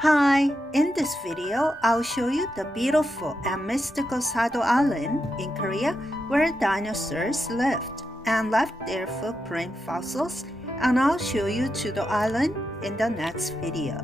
Hi, in this video, I'll show you the beautiful and mystical Sado Island in Korea where dinosaurs lived and left their footprint fossils and I'll show you to the island in the next video.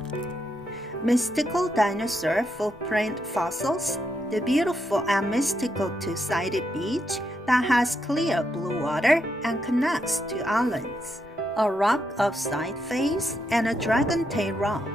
Mystical dinosaur footprint fossils, the beautiful and mystical two-sided beach that has clear blue water and connects to islands, a rock of side face and a dragon tail rock.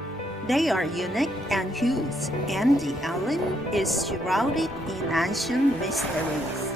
They are unique and huge, and the island is shrouded in ancient mysteries.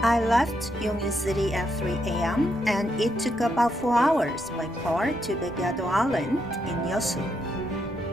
I left Yongin City at 3 a.m. and it took about 4 hours by car to Begado Island in Yeosu.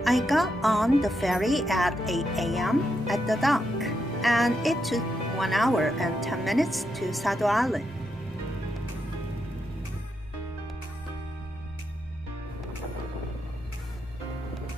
I got on the ferry at 8 a.m. at the dock and it took 1 hour and 10 minutes to Sado Island.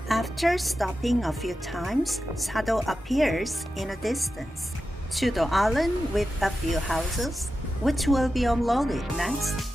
After stopping a few times, Sado appears in a distance. To the island with a few houses, which will be unloaded next.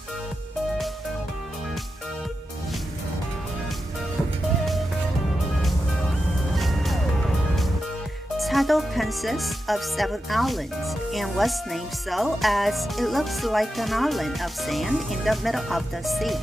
Sado consists of seven islands and was named so as it looks like an island of sand in the middle of the sea.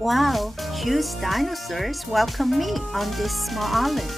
Wow, huge dinosaurs welcome me on this small island.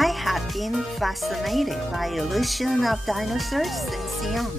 I have been fascinated by illusion of dinosaurs since young,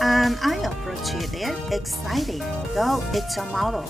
and I approached it excited, though it's a model.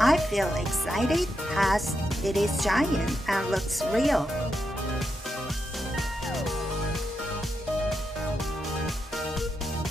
I feel excited as it is giant and looks real.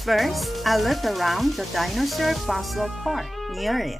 First, I look around the dinosaur fossil park near it.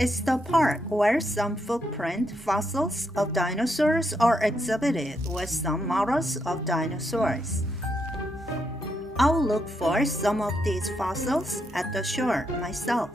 It's the park where some footprint fossils of dinosaurs are exhibited with some models of dinosaurs. I'll look for some of these fossils at the shore myself.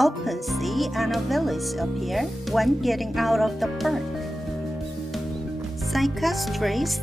Open sea and a village appear when getting out of the park.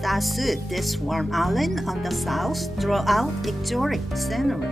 That suit this warm island on the south throughout exotic scenery.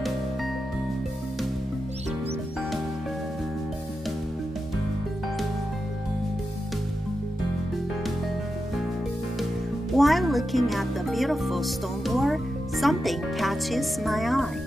While looking at the beautiful stone wall, something catches my eye.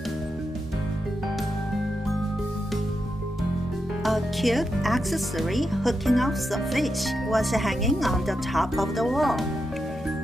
A cute accessory hooking up some fish was hanging on the top of the wall.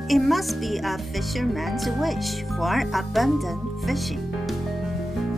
It must be a fisherman's wish for abundant fishing.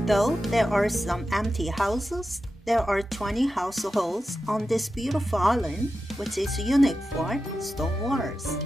Though there are some empty houses, there are 20 households on this beautiful island, which is unique for stone walls.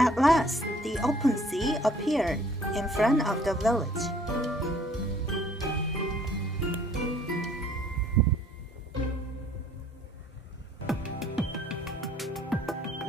At last, the open sea appeared in front of the village.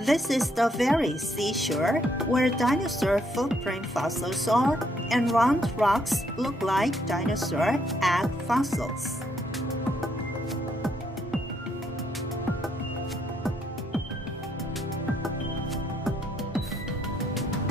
This is the very seashore where dinosaur footprint fossils are and round rocks look like dinosaur egg fossils.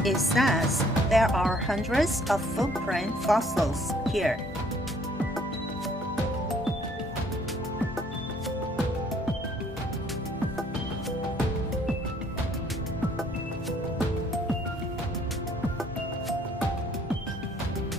It says there are hundreds of footprint fossils here.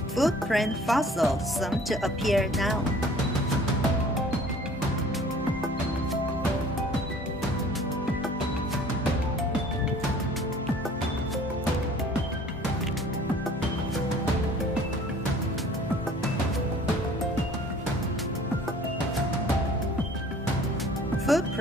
Footprint fossils seem to appear now.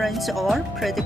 Footprints are pretty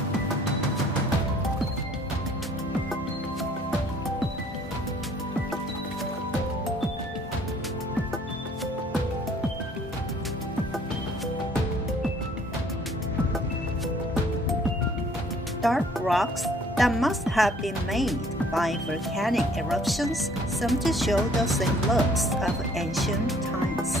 dark rocks that must have been made by volcanic eruptions seem to show the same looks of ancient times.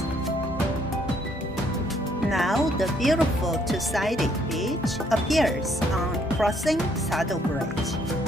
Now the beautiful two-sided beach appears on crossing Saddle Bridge.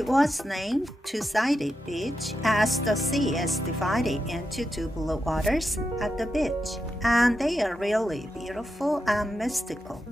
It was named Two-Sided Beach as the sea is divided into two blue waters at the beach, and they are really beautiful and mystical.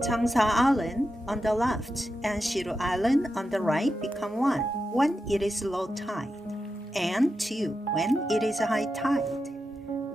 Changsa Island on the left and Shiru Island on the right become one when it is low tide, and two when it is high tide.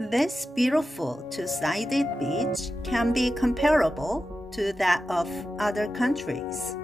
This beautiful two-sided beach can be comparable to that of other countries.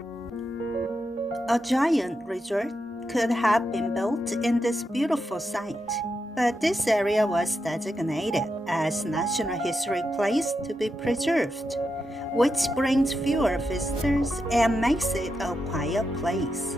A giant resort could have been built in this beautiful site, but this area was designated as National Historic Place to be preserved, which brings fewer visitors and makes it a quiet place.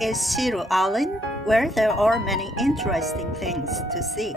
Is Shiru Island, where there are many interesting things to see.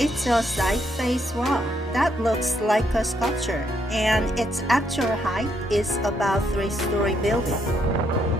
It's a side-face wall that looks like a sculpture, and its actual height is about three-story building.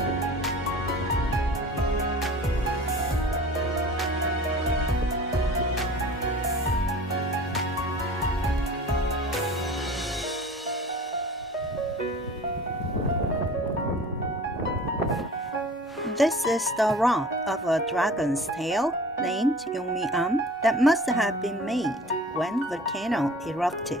This is the rump of a dragon's tail named Yongmi-am that must have been made when volcano erupted.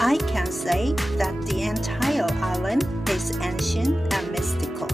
I can say that the entire island is ancient and mystical.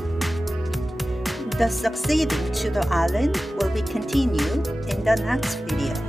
The succeeding to the island will be continued in the next video.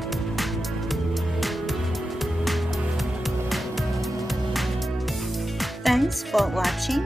Thanks for watching.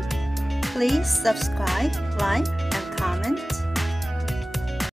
Please subscribe, like.